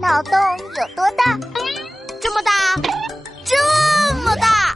脑洞有多大？这么大，这么大！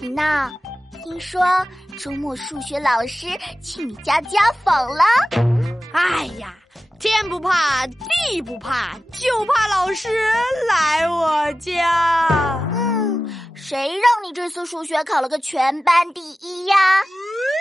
米娜，听说周末数学老师去你家家访了？哎呀，天不怕地不怕，就怕老师来我家。嗯，谁让你这次数学考了个全班第一呀？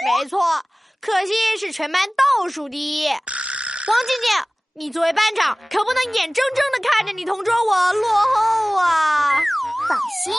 没错，可惜是全班倒数第一。王静静，你作为班长，可不能眼睁睁的看着你同桌我落后啊！放心，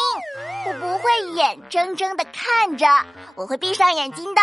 我不会眼睁睁的看着，我会闭上眼睛的。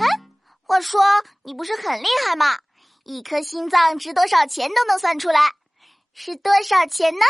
哎，话说你不是很厉害吗？一颗心脏值多少钱都能算出来，是多少钱呢？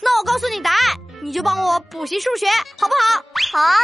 那我告诉你答案，你就帮我补习数学，好不好？好啊，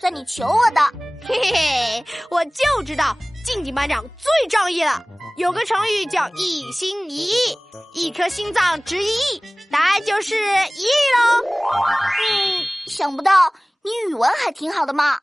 算你求我的。嘿嘿嘿，我就知道静静班长最仗义了。有个成语叫一心一意，一颗心脏值一亿，答案就是一亿喽。嗯，想不到你语文还挺好的嘛。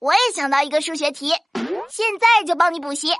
我也想到一个数学题，现在就帮你补习。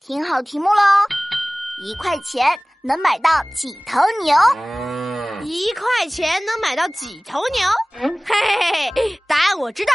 听好题目喽，一块钱能买到几头牛？一块钱能买到几头牛？嘿嘿嘿，答案我知道，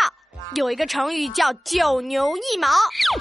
有一个成语叫九牛一毛，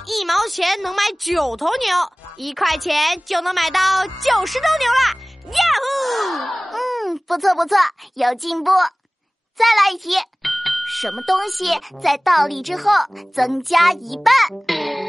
一毛钱能买九头牛，一块钱就能买到九十头牛啦！呀呼！嗯，不错不错，有进步。再来一题，什么东西在倒立之后增加一半？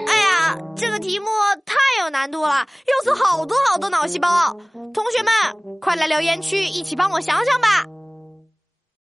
哎呀，这个题目太有难度了，要死好多好多脑细胞。同学们，快来留言区一起帮我想想吧。